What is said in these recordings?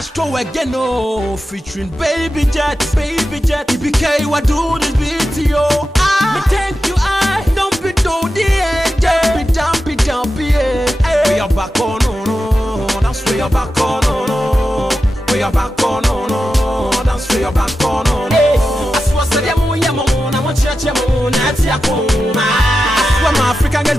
Castro again, oh, featuring Baby Jet, Baby Jet. EPK, what do this yo? Ah, me thank you, I don't be do the end, jumpy, jumpy, jumpy, yeah. Eh. We are back on, oh, no, no, that's we are back on, no, no. We are back on, oh, no, no, that's we are back on, no, no. I swear, say, I'm on, I'm on, I'm on, church, I'm on, that's ya, I swear, my African girls,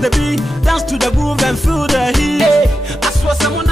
the beat, dance to the groove and feel the heat. Eh, I swear, someone,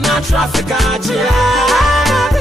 know, I'm traffic, and feel the heat. Eh.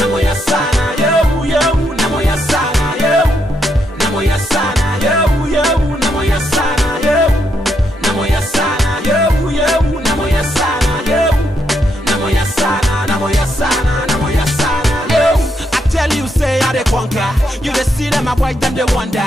Namo sana, yehu, yehu, namo ya sana, yehu. Namo ya sana, yehu, yehu, namo ya sana, yehu. Namo ya sana, yehu, yehu, namo sana, yehu. Namo sana. I tell you, say I dey conquer. You dey see them, I boy them they wonder.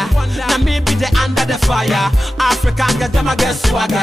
Now me be the under the fire. African get them I get swagger.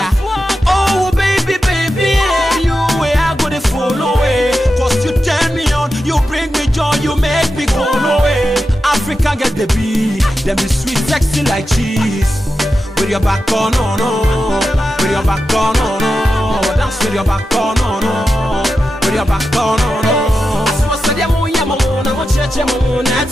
Oh baby, baby, yeah, you way I go to follow way. Cause you turn me on, you bring me joy, you make me go away. African get the beat, them be sweet, sexy like cheese. With your back on, no, no. With your back on, no, no. Dance with your back on, no, no. With your back on, no, no.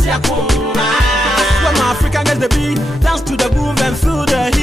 Tia kuma. My African gets the beat, dance to the groove and feel the heat.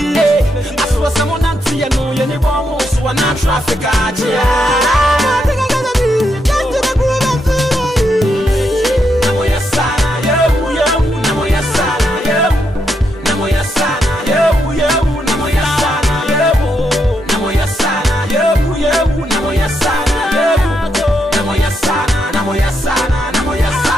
I'm not traffic.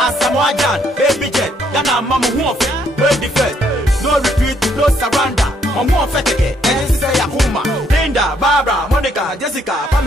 Asamoah baby jet, Ghana mama who of it, first. No retreat, no surrender. Mama who of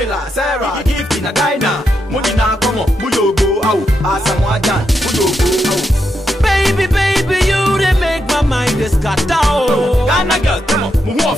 Pamela, Sarah, Gift in a diner. Mudina, come on, Muyogo, out. Asamoah Gyan, Muyogo, out. Baby, baby, you they make my mind is cut out. Ghana girl, come on,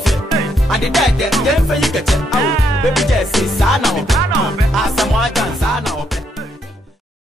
it? And the dead, then for you get it out. Baby Sana, Sana,